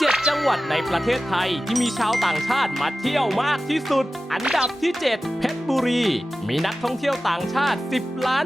7 จังหวัดในประเทศไทยที่มีชาวต่างชาติมาเที่ยวมากที่สุด อันดับที่ 7 เพชรบุรี มีนักท่องเที่ยวต่างชาติ 10ล้าน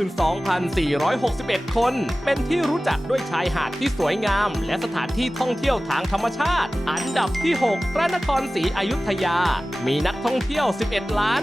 792,461 คน เป็นที่รู้จักด้วยชายหาดที่สวยงาม และสถานที่ท่องเที่ยวทางธรรมชาติ อันดับที่ 6 พระนครศรีอยุธยา มีนักท่องเที่ยว 11ล้าน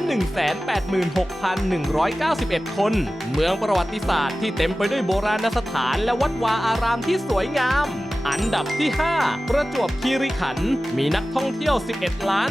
186,191 คน เมืองประวัติศาสตร์ที่เต็มไปด้วยโบราณสถานและวัดวาอารามที่สวยงาม อันดับที่ 5 ประจวบคีรีขันธ์มีนักท่องเที่ยว 11 ล้าน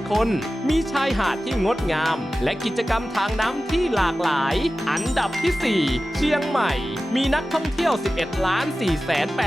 381,148 คน มีชายหาดที่งดงาม และกิจกรรมทางน้ำที่หลากหลาย อันดับที่ 4 เชียงใหม่ มีนักท่องเที่ยว 11 ล้าน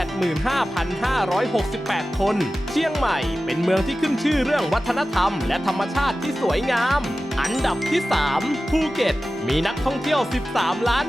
485,568 คน เชียงใหม่เป็นเมืองที่ขึ้นชื่อเรื่องวัฒนธรรม และธรรมชาติที่สวยงาม อันดับที่ 3 ภูเก็ต มีนักท่องเที่ยว 13 ล้าน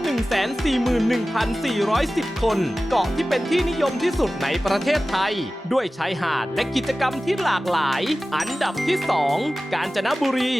141,410 คน เกาะที่เป็นที่นิยมที่สุดในประเทศไทย ด้วยชายหาดและกิจกรรมที่หลากหลาย อันดับที่ 2 กาญจนบุรี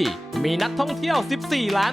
มีนักท่องเที่ยว 14 ล้าน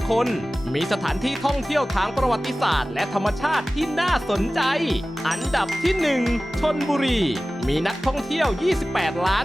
976,586 คน มีสถานที่ท่องเที่ยวทางประวัติศาสตร์ และธรรมชาติที่น่าสนใจ อันดับที่ 1 ชนบุรี มีนักท่องเที่ยว 28 ล้าน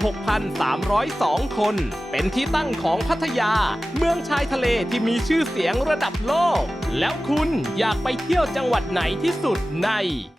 156,302 คน เป็นที่ตั้งของพัทยา เมืองชายทะเลที่มีชื่อเสียงระดับโลก แล้วคุณอยากไปเที่ยวจังหวัดไหนที่สุดใน